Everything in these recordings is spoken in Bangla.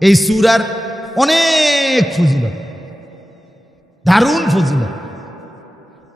এই সুরার অনেক ফজিলত। দারুণ ফজিলত।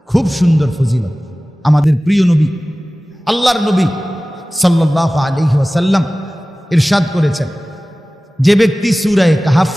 খুব সুন্দর ফজিলত। আমাদের প্রিয় নবী, আল্লাহর নবী সাল্লাহ আলহি ওয়াসাল্লাম ইরশাদ করেছেন, যে ব্যক্তি সুরায় কাহাফ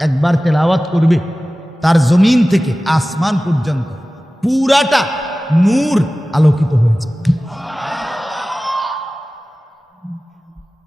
একবার তেলাওয়াত করবে, তার জমিন থেকে আসমান পর্যন্ত পুরাটা নূর আলোকিত হয়েছে।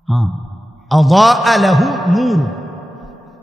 হ্যাঁ। আযা লাহু নূর।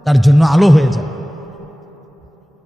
তার জন্য আলো হয়ে যায়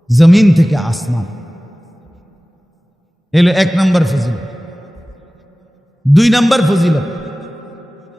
জমিন থেকে আসমান। এলো এক নম্বর ফজিলত। দুই নম্বর ফজিলত।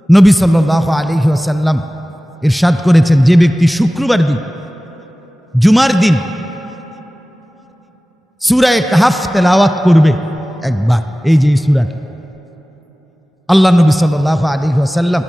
নবী সাল্লাহ আলহি আসাল্লাম ইরশাদ করেছেন, যে ব্যক্তি শুক্রবার দিন, জুমার দিন, সুরায় কাহাফ তেলাওয়াত করবে একবার, এই যে এই সুরাটা। আল্লাহ নবী সাল্লাহ আলী আসাল্লাম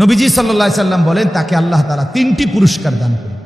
নবীজি সাল্লাহ সাল্লাম বলেন, তাকে আল্লাহ তারা তিনটি পুরস্কার দান করেন।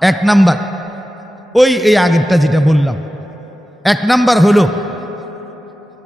এক নাম্বার, ওই, এই আগেরটা যেটা বললাম। এক নাম্বার হলো,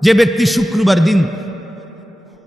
যে ব্যক্তি শুক্রবার দিন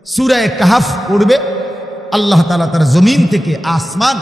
সুরায় কাহাফ পড়বে, আল্লাহ তালা তার জমিন থেকে আসমান,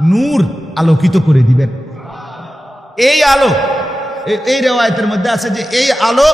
নূর আলোকিত করে দিবেন। এই আলো এই রেওয়ায়তের মধ্যে আছে যে, এই আলো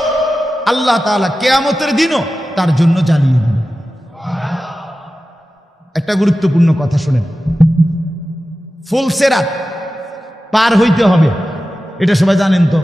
আল্লাহ তাআলা কেয়ামতের দিনও তার জন্য জ্বালিয়ে একটা গুরুত্বপূর্ণ কথা শোনেন। ফুলসেরাত পার হইতে হবে। এটা সবাই জানেন তো?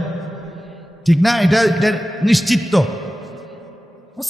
ঠিক না? এটা এটা নিশ্চিত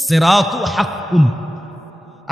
সেরাতু হাক্কুন।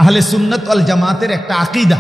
আহলে সুন্নাত আল জামাতের একটা আকিদা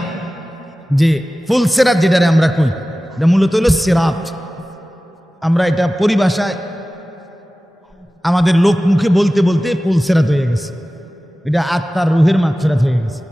যে ফুল সেরাত যেটারে আমরা কই, এটা মূলত হলো সেরাত। আমরা এটা পরিভাষায় আমাদের লোক মুখে বলতে বলতে ফুল সেরাত হয়ে গেছে। এটা আত্মার রুহের মাগফেরাত হয়ে গেছে।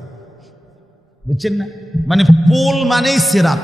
বুঝছেন না? মানে পুল মানেই সেরাত।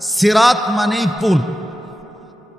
সেরাত মানেই পুল।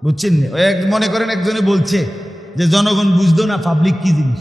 বুঝছেন না? এক মনে করেন একজনে বলছে যে, জনগণ বুঝলো না পাবলিক কি জিনিস?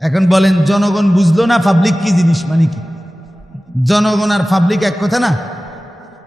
এখন বলেন, জনগণ বুঝলো না পাবলিক কি জিনিস মানে কি? জনগণ আর পাবলিক এক কথা না?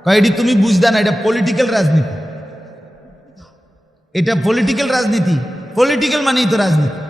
কয়েকটি তুমি বুঝদা না, এটা পলিটিক্যাল রাজনীতি। এটা পলিটিক্যাল রাজনীতি। পলিটিক্যাল মানেই তো রাজনীতি।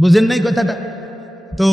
বুঝেন নাই কথাটা? তো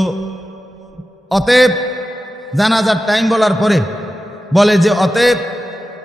অতএব জানাজার টাইম বলার পরে বলে যে, অতএব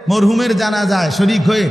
মরহুমের জানাজায় শরিক হয়ে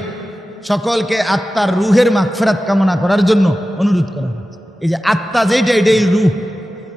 সকলকে আত্মার রুহের মাগফেরাত কামনা করার জন্য অনুরোধ করা হয়েছে। এই যে আত্মা যেটা এটাই রুহ।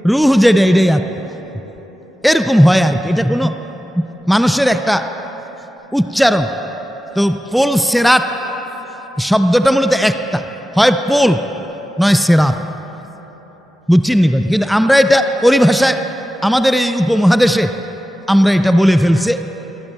রুহ যেটা, এটাই আত্মা। এরকম হয় আর কি। এটা কোনো মানুষের একটা উচ্চারণ। তো পোল সেরাত শব্দটা মূলত একটা। হয় পোল, নয় সেরাত। বুঝছেন নি কিন্তু আমরা এটা পরিভাষায় আমাদের এই উপমহাদেশে আমরা এটা বলে ফেলছে।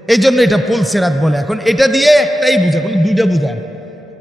এই জন্য এটা পোল সেরাত বলে। এখন এটা দিয়ে একটাই বুঝে কোনো দুইটা বুঝায়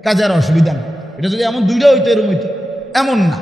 কাজার অসুবিধা না এটা যদি এমন দুইটা হইতো এরকম হইতো। এমন না।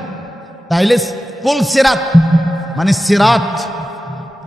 তাইলে পোল সেরাত মানে সেরাত,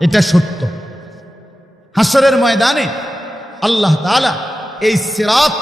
এটা সত্য। হাসরের ময়দানে আল্লাহ তাআলা এই সেরাত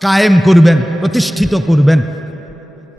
কায়েম করবেন, প্রতিষ্ঠিত করবেন।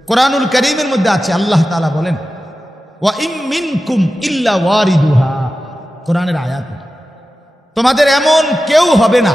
কোরআনুল করিমের মধ্যে আছে, আল্লাহ তালা বলেন ওয়া ইল্লা কোরআনের আয়াত তোমাদের এমন কেউ হবে না।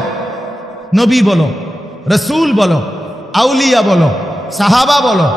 নবী বলো, রসুল বলো, আউলিয়া বলো, সাহাবা বলো,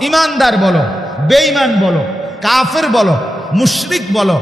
ইমানদার বলো, বেঈমান বলো, কাফের বলো, মুশরিক বলো,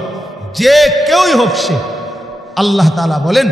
যে কেউই হোক সে। আল্লাহ তালা বলেন,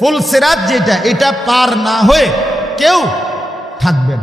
ফুল সেরাত যেটা, এটা পার না হয়ে কেউ থাকবেন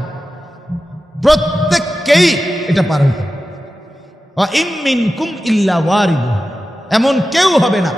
প্রত্যেককেই এটা পার হইতে ইল্লা। এমন কেউ হবে না।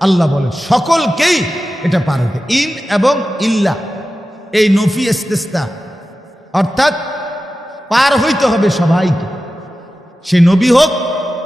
আল্লাহ বলেন, সকলকেই এটা পার হইতে ইন এবং ইল্লা, এই নফি ইস্তেস্তা। অর্থাৎ পার হইতে হবে সবাইকে। সে নবী হোক,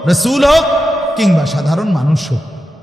রসুল হোক, কিংবা সাধারণ মানুষ হোক,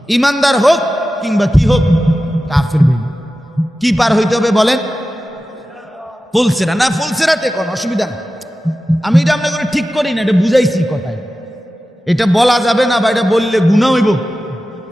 ইমানদার হোক, কিংবা কি হোক, কাফের বেরি কি পার হইতে হবে বলেন? ফুলসেরা। না, ফুলসেরাতে কোন অসুবিধা নেই। আমি এটা আপনাকে করে ঠিক করি না, এটা বুঝাইছি কথায়। এটা বলা যাবে না বা এটা বললে গুণা হইব,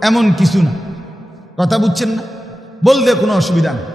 এমন কিছু না। কথা বুঝছেন না? বলতে কোনো অসুবিধা নেই।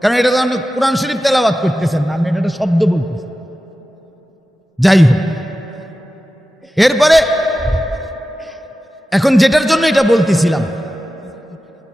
কারণ এটা তো আপনি কোরআন শরীফ তেলাবাদ করতেছেন না, আপনি এটা একটা শব্দ বলতেছেন। যাই হোক। এরপরে এখন যেটার জন্য এটা বলতেছিলাম,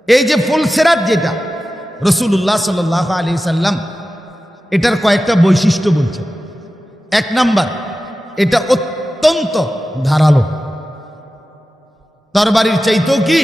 এই যে ফুলসেরাত যেটা রসুল্লাহ সাল আলী সাল্লাম, এটার কয়েকটা বৈশিষ্ট্য বলছে এক নাম্বার, এটা অত্যন্ত ধারালো। তরবারির চাইতেও কি?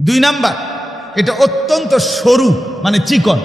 দুই নাম্বার, এটা অত্যন্ত সরু মানে চিকন।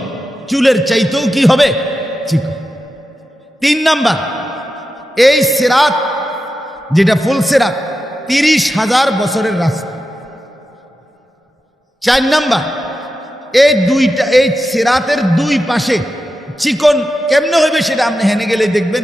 চুলের চাইতেও কি হবে? চিকন। তিন নাম্বার, এই সেরাত, যেটা ফুল সেরাত, তিরিশ হাজার বছরের রাস্তা। চার নাম্বার, এই দুইটা, এই সেরাতের দুই পাশে চিকন কেমনে হইবে সেটা আপনি হেনে গেলে দেখবেন।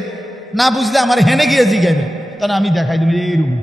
না বুঝলে আমার হেনে গিয়ে জিগাইবে। তাহলে আমি দেখাই দেবো এইরকম।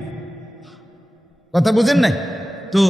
কথা বুঝেন নাই? তো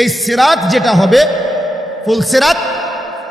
এই সেরাত যেটা হবে, ফুল সেরাত,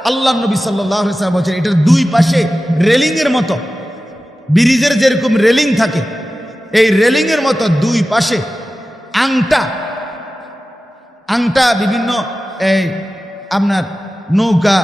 আল্লাহ নবী সাল্লাহ বলছেন, এটার দুই পাশে রেলিং এর মতো, ব্রিজের যেরকম রেলিং থাকে, এই রেলিং এর মতো দুই পাশে আংটা আংটা বিভিন্ন, এই আপনার নৌকা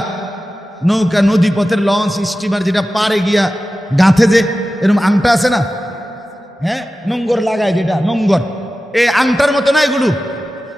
নৌকা নদী পথের লঞ্চ, স্টিমার যেটা পারে গিয়া গাঁথে যে এরকম আংটা আছে না? হ্যাঁ? নোংর লাগায় যেটা নোংর এই আংটার মতো না এগুলো?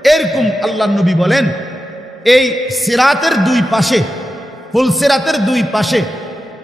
এরকম আল্লাহ নবী বলেন, এই সিরাতের দুই পাশে, ফুল সিরাতের দুই পাশে,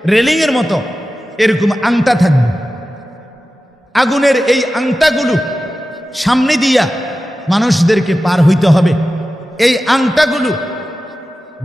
রেলিংয়ের মতো এরকম আংটা থাকবে। আগুনের এই আংটাগুলো সামনে দিয়া মানুষদেরকে পার হইতে হবে। এই আংটাগুলো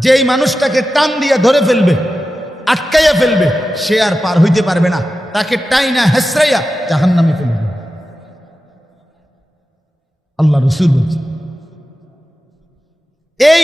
যেই মানুষটাকে টান দিয়ে ধরে ফেলবে, আটকাইয়া ফেলবে, সে আর পার হইতে পারবে না। তাকে টাইনা হেসরাইয়া জাহান নামে ফেলবে আল্লাহ রসুল বলছে, এই,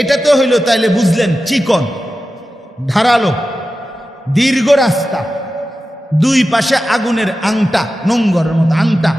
এটা তো হইল তাইলে বুঝলেন চিকন, ধারালো, দীর্ঘ রাস্তা, দুই পাশে আগুনের আংটা নোংরের মতো আংটা।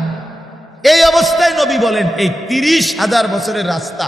এই অবস্থায় নবী বলেন, এই তিরিশ হাজার বছরের রাস্তা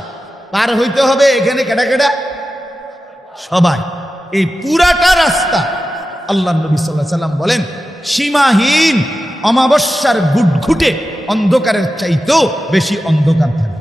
পার হইতে হবে, এখানে কেডা কেডা? সবাই, এই পুরাটা রাস্তা আল্লাহ নবী সাল্লাহ সাল্লাম বলেন, সীমাহীন, অমাবস্যার গুটঘুটে অন্ধকারের চাইতেও বেশি অন্ধকার থাকবে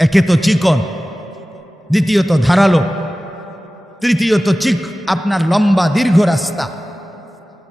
একে তো চিকন, দ্বিতীয়ত ধারালো, তৃতীয়ত চিক, আপনার লম্বা দীর্ঘ রাস্তা,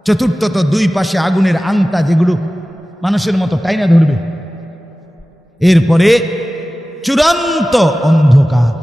চতুর্থত দুই পাশে আগুনের আংটা যেগুলো মানুষের মতো টাইনা ধরবে। এরপরে চূড়ান্ত অন্ধকার।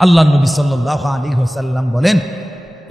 আল্লাহ নবী সাল্লাহ আলী হোসাল্লাম বলেন,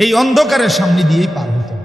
এই অন্ধকারের সামনে দিয়েই পার হতে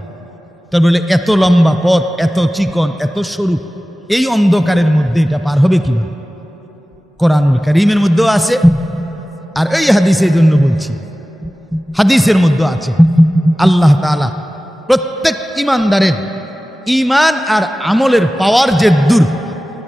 তার বলে এত লম্বা পথ, এত চিকন, এত সরু, এই অন্ধকারের মধ্যে এটা পার হবে কীভাবে? কোরআনুল করিমের মধ্যেও আছে, আর এই হাদিসের জন্য বলছি, হাদিসের মধ্যে আছে। আল্লাহ তাআলা প্রত্যেক ইমানদারের ইমান আর আমলের পাওয়ার যে দূর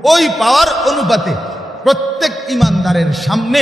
ওই পাওয়ার অনুপাতে প্রত্যেক ইমানদারের সামনে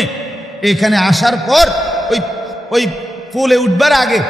এখানে আসার পর ওই ওই ফুলে উঠবার আগে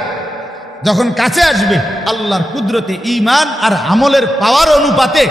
যখন কাছে আসবে আল্লাহর কুদরতে ইমান আর আমলের পাওয়ার অনুপাতে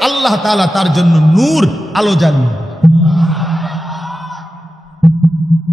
আল্লাহ তালা তার জন্য নূর আলো জ্বালিয়ে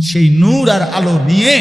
সেই নূর আর আলো নিয়ে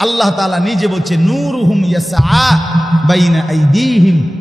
আল্লাহ তাআলা নিজে বলছে নূর হুম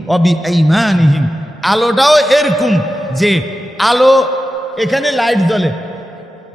অবি আলোটাও এরকম যে আলো, এখানে লাইট জ্বলে।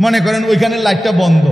মনে করেন ওইখানে লাইটটা বন্ধ।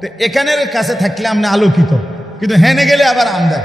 তো এখানের কাছে থাকলে আমরা আলোকিত। কিন্তু হেনে গেলে আবার আমদার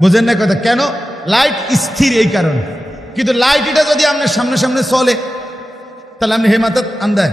বোঝেন না কথা? কেন? লাইট স্থির এই কারণে। কিন্তু লাইট এটা যদি আপনার সামনে সামনে চলে, তাহলে আপনি হেমাতাত আন্দায়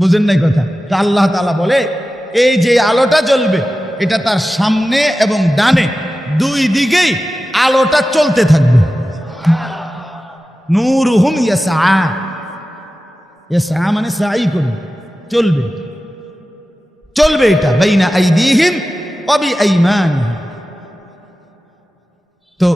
বুঝেন নাই কথা? তা আল্লাহ তালা বলে, এই যে আলোটা জ্বলবে, এটা তার সামনে এবং ডানে দুই দিকেই আলোটা চলতে থাকবে। নূর হুম ইয়াসা ইয়াসা মানে সাই করবে। চলবে। চলবে এটা। বাইনা আইদিহিম অবি আইমানিহিম। তো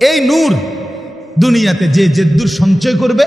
এই নূর দুনিয়াতে যে জেদ্দুর সঞ্চয় করবে,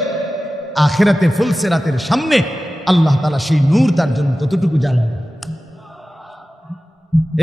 আখেরাতে ফুলসেরাতের সামনে আল্লাহ তালা সেই নূর তার জন্য ততটুকু জ্বালাবে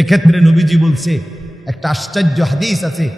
এক্ষেত্রে নবীজি বলছে, একটা আশ্চর্য হাদিস আছে।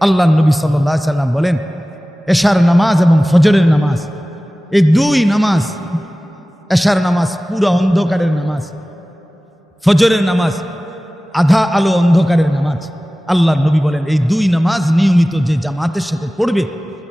আল্লাহ নবী সাল্লাহ সাল্লাম বলেন, এশার নামাজ এবং ফজরের নামাজ এই দুই নামাজ, এশার নামাজ, পুরা অন্ধকারের নামাজ, ফজরের নামাজ, আধা আলো অন্ধকারের নামাজ। আল্লাহ নবী বলেন, এই দুই নামাজ নিয়মিত যে জামাতের সাথে পড়বে,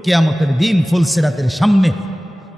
কেয়ামতের দিন ফুলসেরাতের সামনে,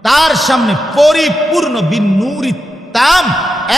তার সামনে পরিপূর্ণ বিনুরি তাম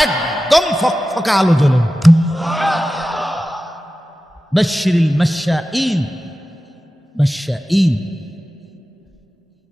একদম ফকফকা আলো জ্বলে। বাশিরিল মাশাঈন মাশাঈন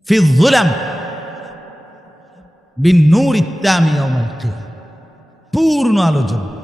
ফি যুলাম পূর্ণ আলো জ্বলবে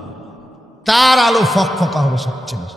তার আলো ফক ফকা হবে সবচেয়ে বেশি।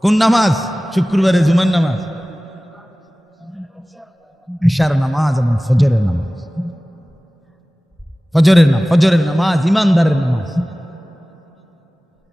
কোন নামাজ? শুক্রবারে জুমার নামাজ। এশার নামাজ এবং ফজরের নামাজ। ফজরের নাম ফজরের নামাজ, ইমানদারের নামাজ।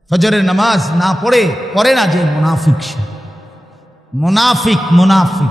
ফজরের নামাজ না পড়ে পড়ে না যে মুনাফিক সে। মুনাফিক মুনাফিক।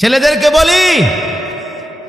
ছেলেদেরকে বলি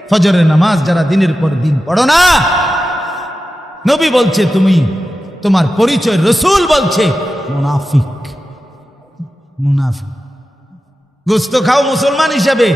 ফজরের নামাজ যারা দিনের পর দিন পড়ো না। নবী বলছে, তুমি তোমার পরিচয় রসুল বলছে, মুনাফিক মুনাফিক। গোস্ত খাও মুসলমান হিসাবে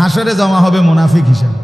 হাসরে জমা হবে মুনাফিক হিসাবে।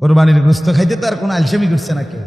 কোরবানির গোস্ত খাইতে তো আর কোনো আলসেমি করছে না কেউ।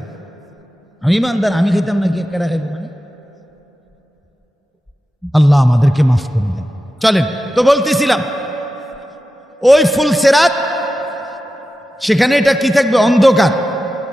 আমি ইমানদার, আমি খাইতাম নাকি কেডা খাইব মানে? আল্লাহ আমাদেরকে মাফ করে দেন। চলেন, তো বলতেছিলাম ওই ফুল সেরাত, সেখানে এটা কি থাকবে? অন্ধকার।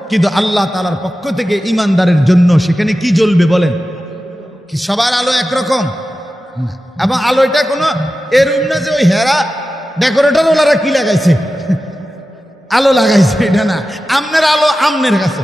কিন্তু আল্লাহ তালার পক্ষ থেকে ইমানদারের জন্য সেখানে কি জ্বলবে বলেন? কি সবার আলো একরকম? এবং আলোটা কোনো এরম না যে ওই হেরা ডেকোরেটর ওলারা কি লাগাইছে? আলো লাগাইছে, এটা না। আমনের আলো আমনের কাছে।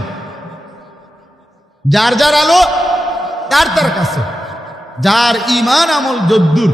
যার যার আলো, তার তার কাছে। যার ইমান আমল যদ্দুর,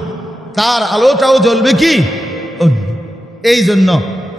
তার আলোটাও জ্বলবে কি। এই জন্য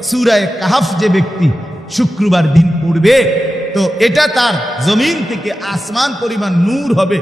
সুরায় কাহাফ যে ব্যক্তি শুক্রবার দিন পড়বে, তো এটা তার জমিন থেকে আসমান পরিমাণ নূর হবে।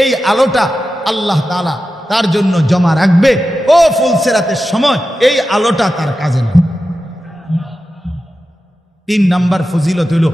এই আলোটা আল্লাহ তালা তার জন্য জমা রাখবে। ও ফুলসেরাতের সময় এই আলোটা তার কাজে লাগবে তিন নাম্বার ফজিলত হইল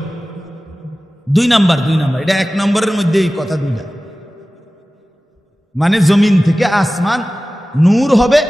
দুই নাম্বার দুই নাম্বার, এটা এক নম্বরের মধ্যে এই কথা দুইটা। মানে জমিন থেকে আসমান নূর হবে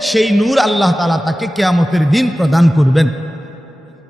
সেই নূর আল্লাহ তালা তাকে কেয়ামতের দিন প্রদান করবেন।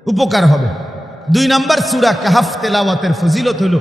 উপকার হবে। দুই নাম্বার সুরা কাহাফ তেলাওয়াতের ফজিলত হইল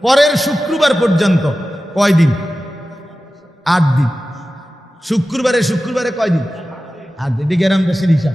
পরের শুক্রবার পর্যন্ত কয়দিন আট দিন। শুক্রবারে শুক্রবারে কয়দিন আট দিন। এটি গ্রাম দেশের হিসাব।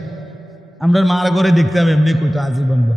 আমরা মার ঘরে দেখতাম এমনি কইতো আজীবন।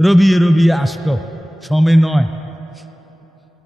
রবি রবি আষ্ট, সময় নয়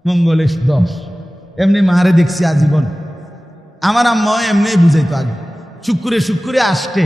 মঙ্গলেশ দশ। এমনি মারে দেখছি আজীবন। আমার আম্মা এমনি বুঝাইতো আগে। শুক্রে শুক্রে আষ্টে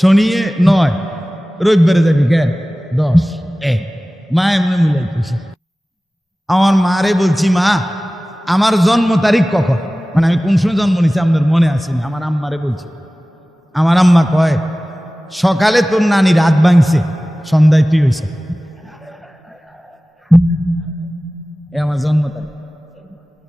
শনিয়ে নয়, রবিবারে যাবি কেন? দশ এ মা এমনি মিলাই আমার মারে বলছি, মা, আমার জন্ম তারিখ কখন? মানে আমি কোন সময় জন্ম নিছি আপনার মনে আছে না? আমার আম্মারে বলছি। আমার আম্মা কয়, সকালে তোর নানি রাত ভাঙছে, সন্ধ্যায় তুই হয়েছে এ আমার জন্ম তারিখ।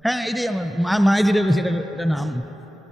হ্যাঁ এটাই আমার মা মায়ে যেটা বেশি এটা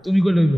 তুমি কই লইব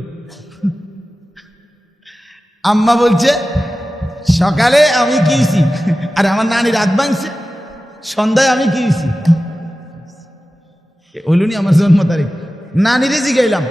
আম্মা বলছে, সকালে আমি কিছি আর আমার নানি রাত ভাঙছে সন্ধ্যায় আমি কিছি হইলুনি আমার জন্ম তারিখ। নানিরে জিগাইলাম।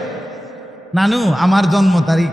নানু, আমার জন্ম তারিখ।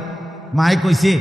মায়ে কইছে,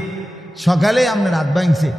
সকালে আমরা রাত ভাঙছে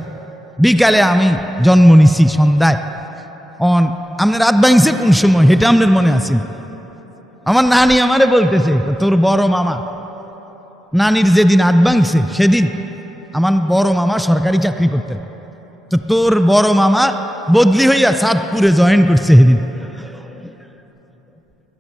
বিকালে আমি জন্ম নিছি সন্ধ্যায়। অন আপনার রাত ভাঙছে কোন সময়? এটা আপনার মনে আছে আমার নানি আমারে বলতেছে, তোর বড় মামা, নানির যেদিন হাত ভাঙছে সেদিন আমার বড় মামা সরকারি চাকরি করতেন। তো তোর বড় মামা বদলি হইয়া সাতপুরে জয়েন করছে সেদিন।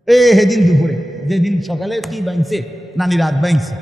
এ, সেদিন দুপুরে, যেদিন সকালে কি ভাঙছে নানি রাত ভাঙছে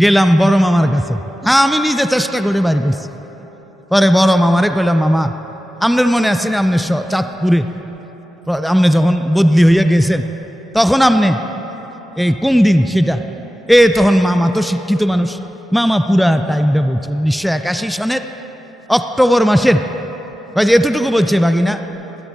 গেলাম বড় মামার কাছে। হ্যাঁ আমি নিজে চেষ্টা করে বাড়ি করছি। পরে বড় মামারে কইলাম, মামা আপনার মনে আছে না আপনি চাঁদপুরে? আপনি যখন বদলি হইয়া গেছেন, তখন আপনি এই কোন দিন সেটা? এ, তখন মামা তো শিক্ষিত মানুষ। মামা পুরা টাইমটা বলছে, উনিশশো একাশি সনের অক্টোবর মাসের। যে এতটুকু বলছে বাগিনা,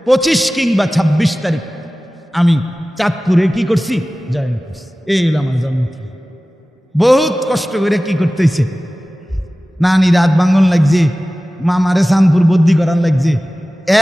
পঁচিশ কিংবা ২৬ তারিখ, আমি চাঁদপুরে কি করছি? জয়েন করছি। এই হলো আমার জন্ম বহুত কষ্ট করে কি করতেছে? নানি রাত ভাঙ্গন লাগছে, মামারে সানপুর বদ্যি করার লাগছে।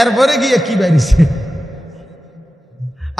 এরপরে গিয়ে কি বাইরেছে?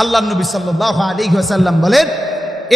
আল্লাহ নবী সাল্লাহ আলী সাল্লাম বলেন,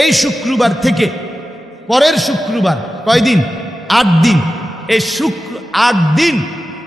এই শুক্রবার থেকে পরের শুক্রবার কয়দিন? আট দিন। এই শুক্র আট দিন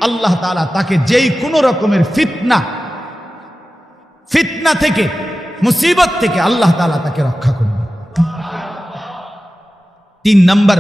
আল্লাহ তাআলা তাকে যেই কোনো রকমের ফিতনা ফিতনা থেকে, মুসিবত থেকে আল্লাহ তাআলা তাকে রক্ষা করবে তিন নম্বর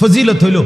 ফজিলত হইল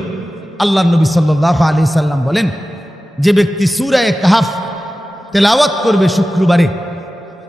আল্লাহ নবী সাল্লাহ আলি সাল্লাম বলেন, যে ব্যক্তি সুরায় কাহাফ তেলাওয়াত করবে শুক্রবারে,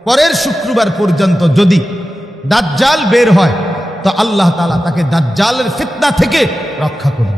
পরের শুক্রবার পর্যন্ত যদি দাজ্জাল বের হয় তো আল্লাহ তালা তাকে দাজ্জালের ফিতনা থেকে রক্ষা করুন।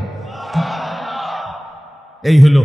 এই হলো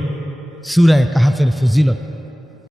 সুরায় কাহাফের ফজিলত।